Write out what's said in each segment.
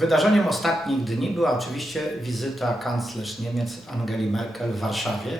Wydarzeniem ostatnich dni była oczywiście wizyta kanclerz Niemiec Angeli Merkel w Warszawie.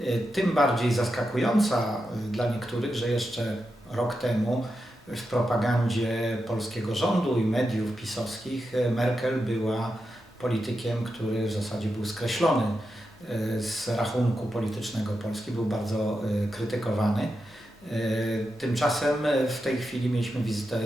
Y, tym bardziej zaskakująca y, dla niektórych, że jeszcze rok temu w propagandzie polskiego rządu i mediów pisowskich y, Merkel była politykiem, który w zasadzie był skreślony z rachunku politycznego Polski, był bardzo krytykowany. Tymczasem w tej chwili mieliśmy wizytę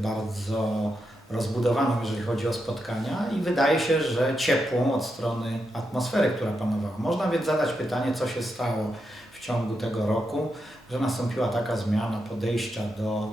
bardzo rozbudowaną, jeżeli chodzi o spotkania i wydaje się, że ciepłą od strony atmosfery, która panowała. Można więc zadać pytanie, co się stało w ciągu tego roku, że nastąpiła taka zmiana podejścia do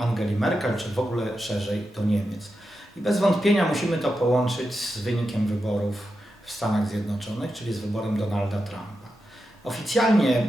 Angeli Merkel, czy w ogóle szerzej do Niemiec. I bez wątpienia musimy to połączyć z wynikiem wyborów w Stanach Zjednoczonych, czyli z wyborem Donalda Trumpa. Oficjalnie e,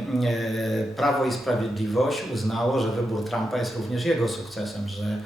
Prawo i Sprawiedliwość uznało, że wybór Trumpa jest również jego sukcesem, że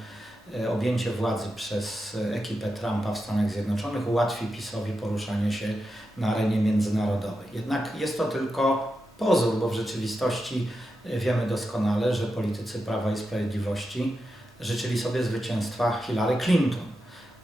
objęcie władzy przez ekipę Trumpa w Stanach Zjednoczonych ułatwi PiSowi poruszanie się na arenie międzynarodowej. Jednak jest to tylko pozór, bo w rzeczywistości e, wiemy doskonale, że politycy Prawa i Sprawiedliwości życzyli sobie zwycięstwa Hillary Clinton.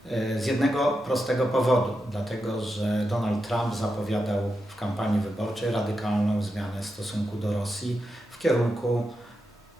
E, z jednego prostego powodu, dlatego że Donald Trump zapowiadał w kampanii wyborczej radykalną zmianę stosunku do Rosji w kierunku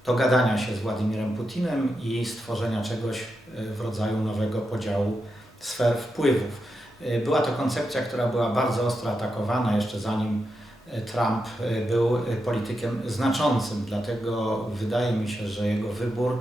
dogadania się z Władimirem Putinem i stworzenia czegoś e, w rodzaju nowego podziału sfer wpływów. E, była to koncepcja, która była bardzo ostro atakowana jeszcze zanim e, Trump był politykiem znaczącym, dlatego wydaje mi się, że jego wybór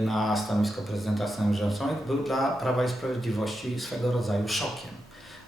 na stanowisko prezydenta Stanów Zjednoczonych był dla Prawa i Sprawiedliwości swego rodzaju szokiem.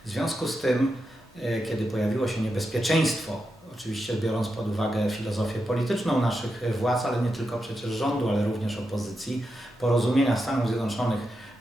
W związku z tym, kiedy pojawiło się niebezpieczeństwo oczywiście biorąc pod uwagę filozofię polityczną naszych władz, ale nie tylko przecież rządu, ale również opozycji, porozumienia Stanów Zjednoczonych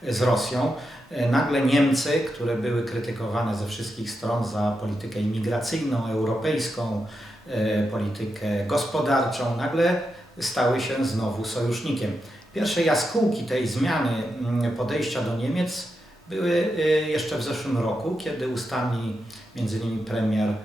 z Rosją, e, nagle Niemcy, które były krytykowane ze wszystkich stron za politykę imigracyjną, europejską, e, politykę gospodarczą, nagle stały się znowu sojusznikiem. Pierwsze jaskółki tej zmiany mm, podejścia do Niemiec były e, jeszcze w zeszłym roku, kiedy ustami między innymi premier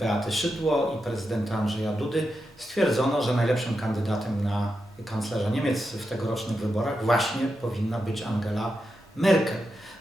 Beaty Szydło i prezydenta Andrzeja Dudy stwierdzono, że najlepszym kandydatem na kanclerza Niemiec w tegorocznych wyborach właśnie powinna być Angela Merkel.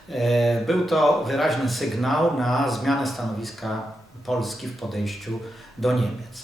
E, był to wyraźny sygnał na zmianę stanowiska Polski w podejściu do Niemiec.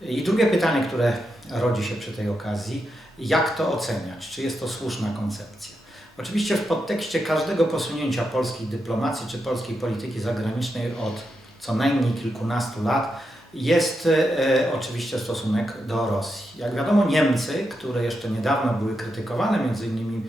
I drugie pytanie, które rodzi się przy tej okazji, jak to oceniać? Czy jest to słuszna koncepcja? Oczywiście w podtekście każdego posunięcia polskiej dyplomacji czy polskiej polityki zagranicznej od co najmniej kilkunastu lat, jest e, oczywiście stosunek do Rosji. Jak wiadomo, Niemcy, które jeszcze niedawno były krytykowane między innymi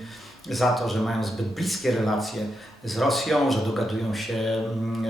za to, że mają zbyt bliskie relacje z Rosją, że dogadują się mm, e,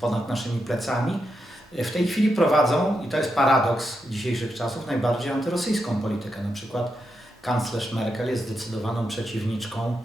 ponad naszymi plecami, w tej chwili prowadzą, i to jest paradoks dzisiejszych czasów, najbardziej antyrosyjską politykę. Na przykład kanclerz Merkel jest zdecydowaną przeciwniczką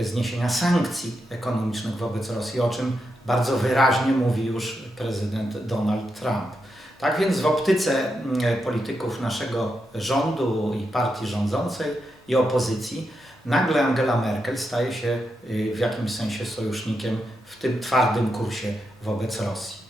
zniesienia sankcji ekonomicznych wobec Rosji, o czym bardzo wyraźnie mówi już prezydent Donald Trump. Tak więc w optyce mm, polityków naszego rządu i partii rządzącej i opozycji, nagle Angela Merkel staje się y, w jakimś sensie sojusznikiem w tym twardym kursie wobec Rosji.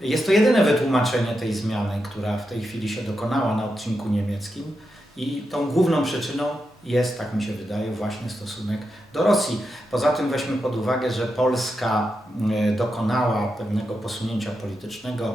Jest to jedyne wytłumaczenie tej zmiany, która w tej chwili się dokonała na odcinku niemieckim i tą główną przyczyną jest, tak mi się wydaje, właśnie stosunek do Rosji. Poza tym weźmy pod uwagę, że Polska e, dokonała pewnego posunięcia politycznego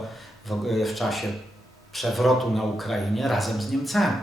e, w czasie przewrotu na Ukrainie razem z Niemcami.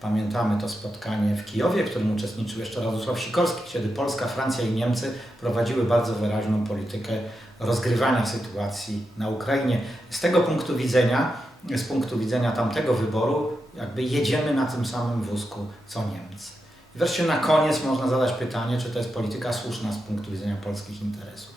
Pamiętamy to spotkanie w Kijowie, w którym uczestniczył jeszcze Radosław Sikorski, kiedy Polska, Francja i Niemcy prowadziły bardzo wyraźną politykę rozgrywania sytuacji na Ukrainie. Z tego punktu widzenia, z punktu widzenia tamtego wyboru, jakby jedziemy na tym samym wózku co Niemcy. I wreszcie na koniec można zadać pytanie, czy to jest polityka słuszna z punktu widzenia polskich interesów.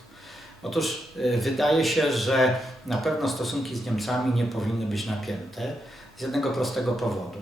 Otóż y, wydaje się, że na pewno stosunki z Niemcami nie powinny być napięte z jednego prostego powodu,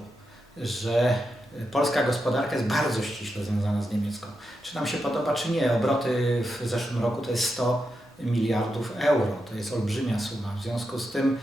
że y, polska gospodarka jest bardzo ściśle związana z niemiecką. Czy nam się podoba, czy nie, obroty w zeszłym roku to jest 100 miliardów euro, to jest olbrzymia suma. W związku z tym,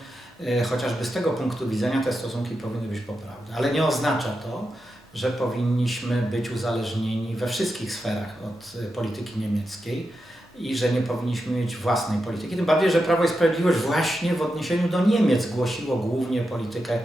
chociażby z tego punktu widzenia, te stosunki powinny być poprawne, ale nie oznacza to, że powinniśmy być uzależnieni we wszystkich sferach od y, polityki niemieckiej i że nie powinniśmy mieć własnej polityki. Tym bardziej, że Prawo i Sprawiedliwość właśnie w odniesieniu do Niemiec głosiło głównie politykę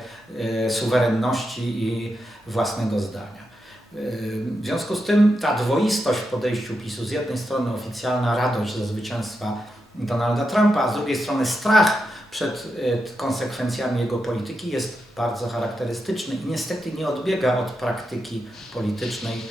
y, suwerenności i własnego zdania. W związku z tym ta dwoistość w podejściu PiSu, z jednej strony oficjalna radość ze zwycięstwa Donalda Trumpa, a z drugiej strony strach przed y, konsekwencjami jego polityki jest bardzo charakterystyczny i niestety nie odbiega od praktyki politycznej,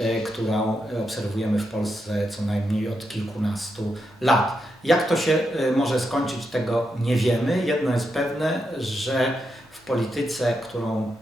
y, którą obserwujemy w Polsce co najmniej od kilkunastu lat. Jak to się y, może skończyć, tego nie wiemy. Jedno jest pewne, że w polityce, którą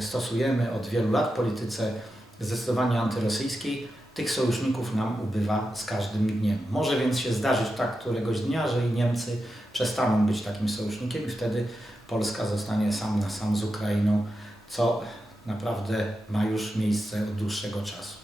stosujemy od wielu lat, polityce zdecydowanie antyrosyjskiej, tych sojuszników nam ubywa z każdym dniem. Może więc się zdarzyć tak któregoś dnia, że i Niemcy przestaną być takim sojusznikiem i wtedy Polska zostanie sam na sam z Ukrainą, co naprawdę ma już miejsce od dłuższego czasu.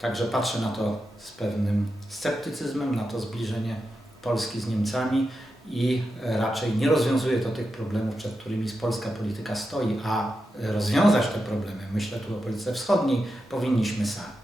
Także patrzę na to z pewnym sceptycyzmem, na to zbliżenie Polski z Niemcami i raczej nie rozwiązuje to tych problemów, przed którymi polska polityka stoi, a rozwiązać te problemy, myślę tu o polityce wschodniej, powinniśmy sami.